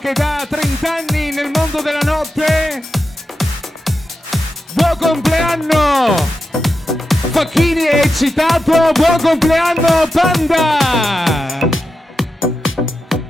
che da 30 anni nel mondo della notte. Buon compleanno! Facchini è eccitato, buon compleanno Panda!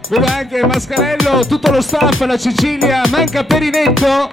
Vedo anche Mascarello, tutto lo staff, la Sicilia, manca Perinetto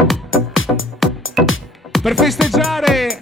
per festeggiare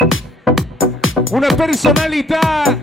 una personalità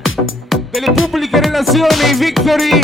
delle pubbliche relazioni, Victory,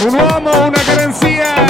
un uomo, una garanzia,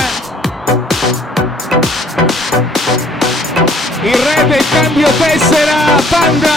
il re del cambio tessera, Panda!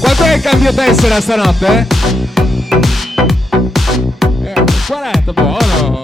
Quanto è il cambio tessera stanotte? Eh, 40, buono!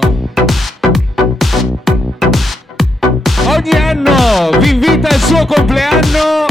Ogni anno vi invita al suo compleanno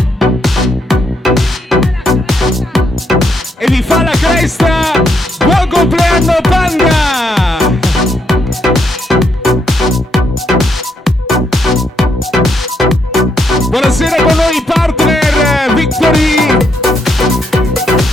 e vi fa la cresta. Compleanno Panda! Buonasera con noi partner Victory.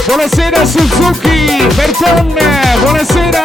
Buonasera Suzuki, Berton, buonasera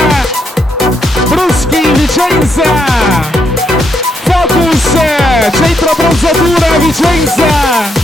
Bruschi, Vicenza. Focus, centro bronzatura Vicenza.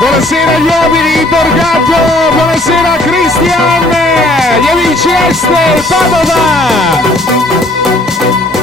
Buonasera agli uomini Borgato, buonasera Cristian, gli amici Este, Padova.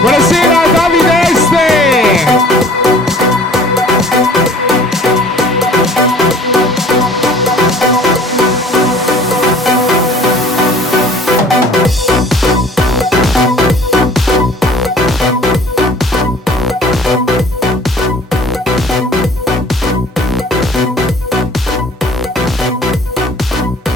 Buonasera Davide Este.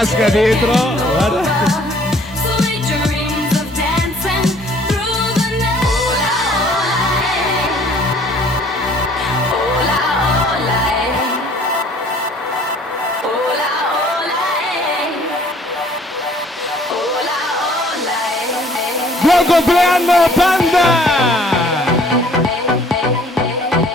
máscara dentro.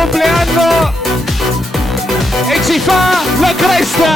Compleanno e ci fa la cresta!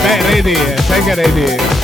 Beh, ready, sai che ready.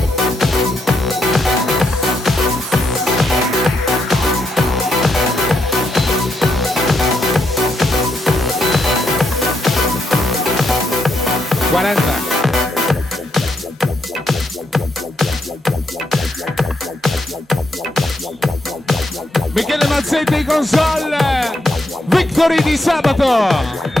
Victory di sabato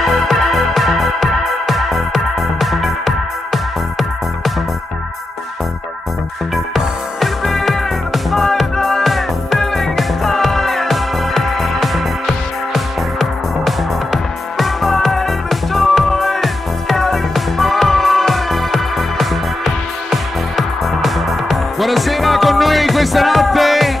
questa notte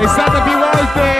è stata più volte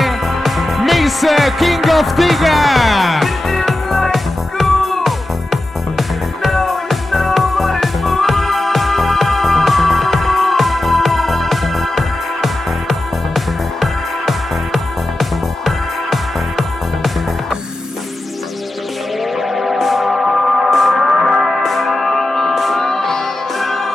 Miss King of Tiger.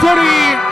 City.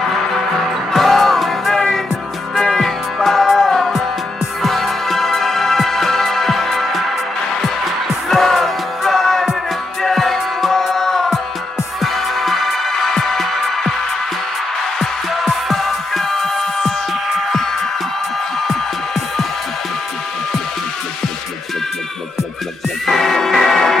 Thank you.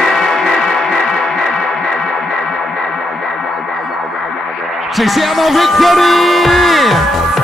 Ci siamo, Victory!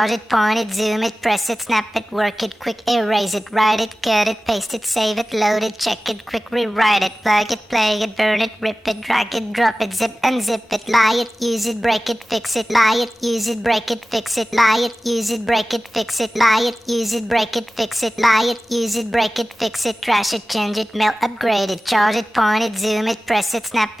Charge it, point it, zoom it, press it, snap it, work it, quick erase it, write it, cut it, paste it, save it, load it, check it, quick rewrite it, plug it, play it, burn it, rip it, drag it, drop it, zip unzip it, lie it, use it, break it, fix it, lie it, use it, break it, fix it, lie it, use it, break it, fix it, lie it, use it, break it, fix it, lie it, use it, break it, fix it, trash it, change it, mail, upgrade it, charge it, point it, zoom it, press it, snap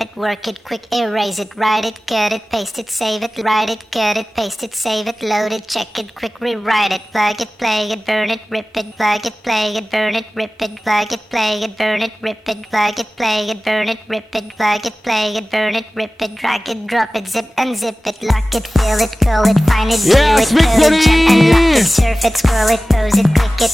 it, work it, quick erase it, write it, cut it, paste it, save it, write it, cut it, paste it, save it, load it, check check it, quick rewrite it, plug it, play it, burn it, rip it, plug it, play it, burn it, rip it, plug it, play it, burn it, rip it, plug it, play it, burn it, rip it, plug it, play it, burn it, rip it, drag it, drop it, zip unzip it, lock it, fill it, call it, find it, yes, view it, code it, and lock it, surf it, scroll it, pose it, click it,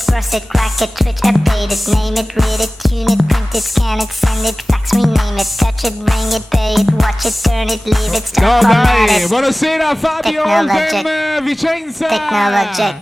cross it, crack it, switch, update it, name it, read it, tune it, print it, scan it, send it, fax, rename it, touch it, bring it, pay it, watch it, turn it, leave it, stop, no, dai, buonasera Fabio Olden Vicenza Technologic.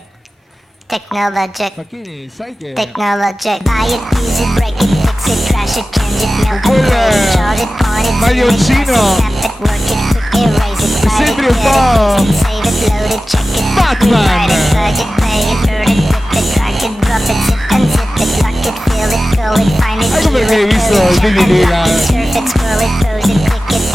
Technologic. Facchini, sai che... Technologic. Buy it, use it, break it, fix it, trash it, change it, mail it, charge it, point it, maglioncino. snap it, work it, quick erase it, Mi sembri un po'... Save it, load it, check it, Batman. Rewrite it, plug it, play it, burn it, rip it, drag it, drop it, zip and zip it, lock it, fill it, call it, find it, Ecco perché hai visto il DVD là. lock it,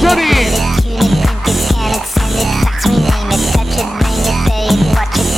surf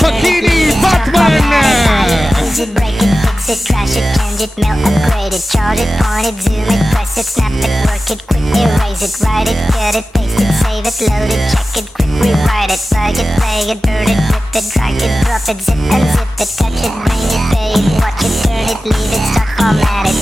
watch it, turn it, Facchini, leave it, stop, Batman! format it, use it, break it, fix it, trash it, change it, mail, upgrade it, charge it, point it, zoom it, press it, snap it, work it, quick erase it, write it, cut it, paste it, save it, load it, check it, quick rewrite it, plug it, play it, burn it, rip it, drag it, drop it, zip and zip it, touch it, bring it, pay it, watch it, turn it, leave it, stop, format it.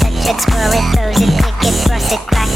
Touch it, scroll it, pose it, click it, cross it, crack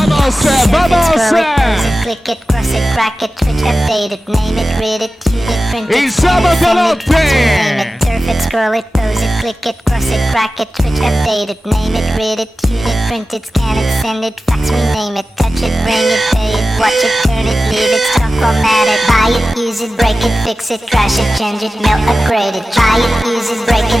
Vamos, vamos! Click it, cross it, crack it, switch, update it, name it, read it, tune it, print it, Il scan it, sabato send it, surf it, scroll it, pose it, click it, cross it, crack it, switch, update it, name it, read it, tune it, print it, scan it, send it, fax, rename it, touch it, bring it, pay it, watch it, turn it, leave it, stop, format it, buy it, use it, break it, fix it, trash it, change it, mail, upgrade it, buy it, use it, break it,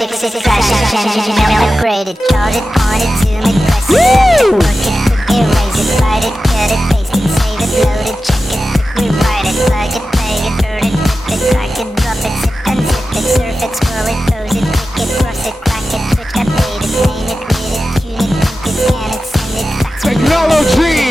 fix it, trash it, change it, mail, upgrade it, charge it, point it, zoom it, press it, work it, erase it, write it, cut it, paste it, save it, load it, check it, quick rewrite it, plug it, play it, burn it, rip it, drag it, drop it, zip and zip it, surf it, scroll it, pose it, click it, cross it, crack it, switch, update it, name it, read it, tune it, print it, scan it, send it, fax Technology!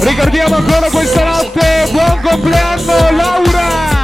Ricordiamo ancora questa notte, buon compleanno Laura!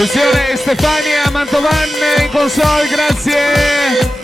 Attenzione Stefania Mantovan in console, grazie!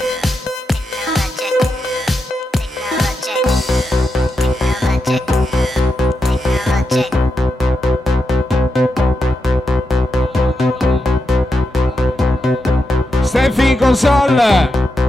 Steffi in console!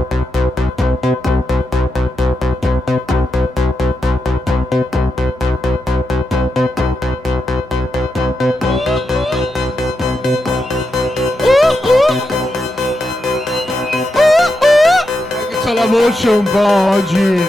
La voce un po' oggi.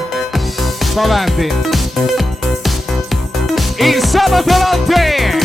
Va avanti. Il sabato notte.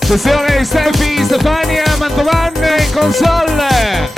Sessione Steffi, Stefania, Mantovan console.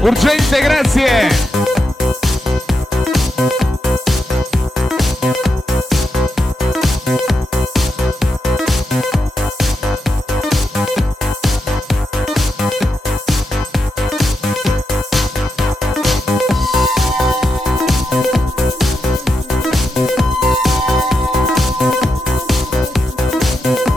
Urgente, grazie.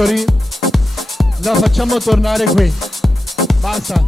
Victory. La facciamo tornare qui. Basta.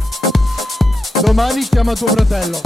Domani chiama tuo fratello.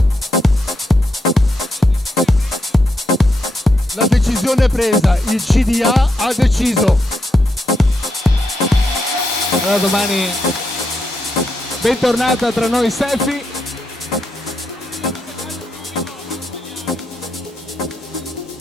La decisione è presa, il CDA ha deciso. Allora domani bentornata tra noi Steffi.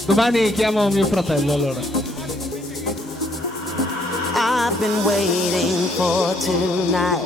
Domani chiamo mio fratello allora. I've been waiting for tonight.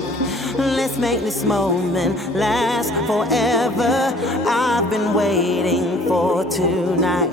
Let's make this moment last forever. I've been waiting for tonight.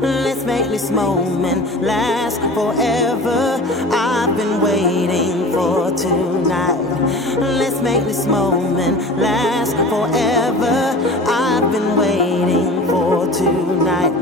Let's make this moment last forever. I've been waiting for tonight. Let's make this moment last forever. I've been waiting for tonight.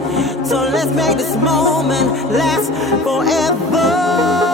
So let's make this moment last forever.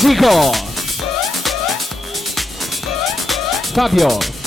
Zico! Fabio!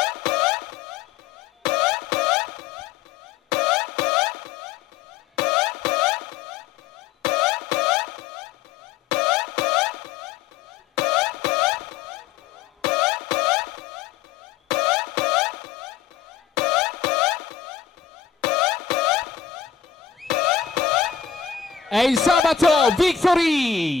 Lato victory!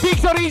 Victory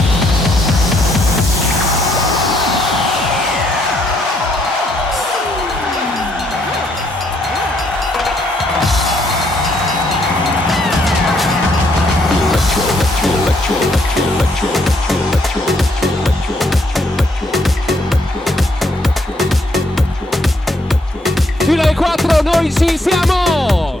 Fino alle 4 noi ci siamo!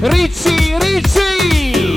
Ricci, Ricci!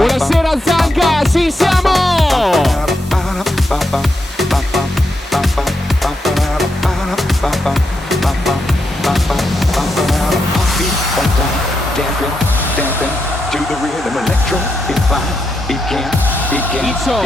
Buonasera Zanca, ci siamo! Dancing, dancing the Izzo.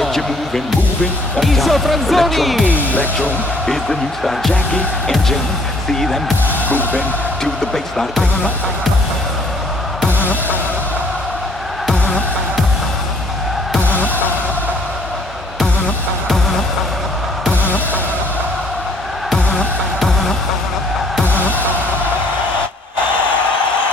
Izzo Franzoni. Electro, is the new style. Jackie and Jane, see them moving to the baseline.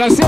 Buenas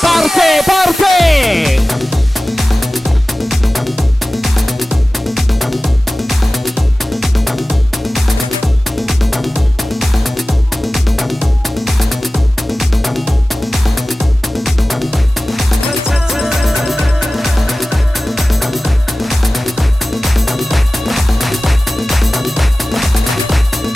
Parte, parte!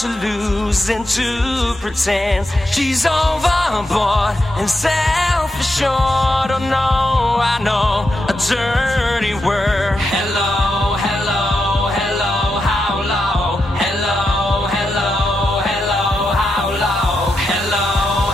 To lose and to pretend. She's overboard and self-assured. Oh no, I know a dirty word. Hello, hello, hello, how low? Hello, hello, hello, how low? Hello,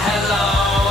hello,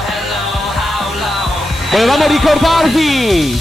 hello, how low? Volevamo ricordarvi,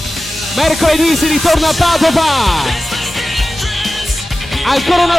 mercoledì si ritorna a Padova. Ancora una